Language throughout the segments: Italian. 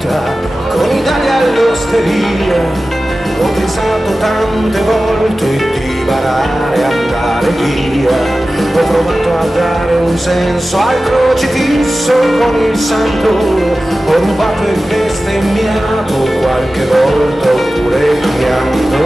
vita con Italia all'osteria. Ho pensato tante volte di barare andare via. Ho provato a dare un senso al crocifisso con il santo. Ho rubato e bestemmiato qualche volta oppure pianto.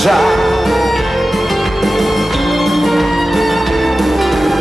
Già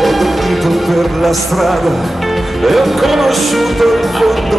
ho dormito per la strada e ho conosciuto il fondo,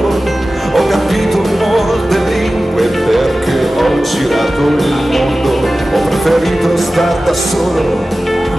ho capito molte lingue perché ho girato il mondo, ho preferito star da solo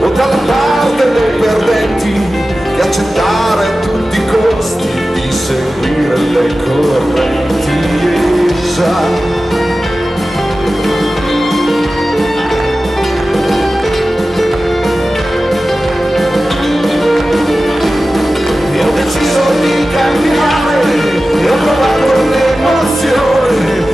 o dalla parte dei perdenti che accettare a tutti i costi di seguire le correnti. E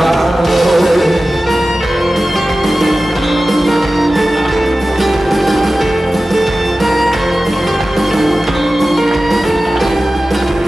parole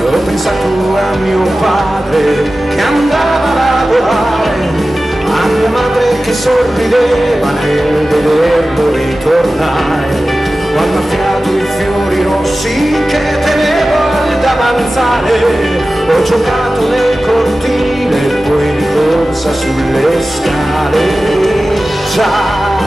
Ho pensato a mio padre che andava a lavorare, a mia madre che sorrideva nel vederlo ritornare. Ho annaffiato i fiori rossi che tenevo al davanzale, ho giocato nel cortile corsa sulle scale. Già,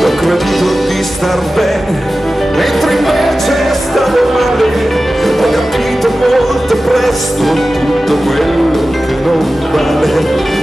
ho creduto di star bene, mentre invece stavo male, ho capito molto presto tutto quello che non vale,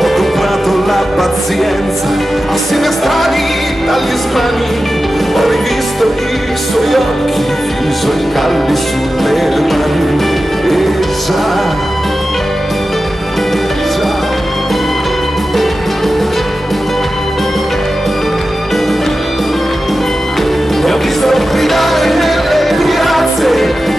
ho comprato la pazienza assieme a strani talismani, ho i suoi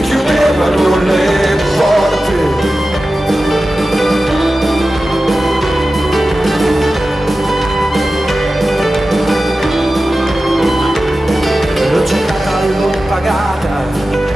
chiudevano le porte. L'ho cercata, l'ho pagata,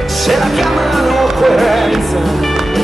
se la chiamano coerenza,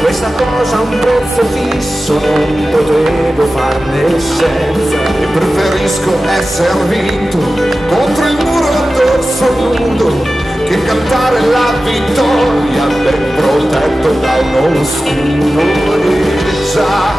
questa cosa ha un prezzo fisso, non potevo farne senza. E preferisco essere vinto contro il muro a dorso nudo, che cantare la vittoria ben protetto da uno scudo. E già,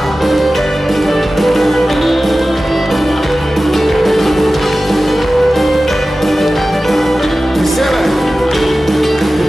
insieme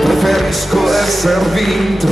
preferisco essere vinto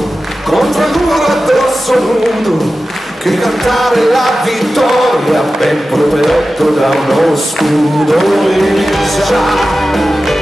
contro il muro addosso nudo che cantare la vittoria ben protetto da uno scudo e già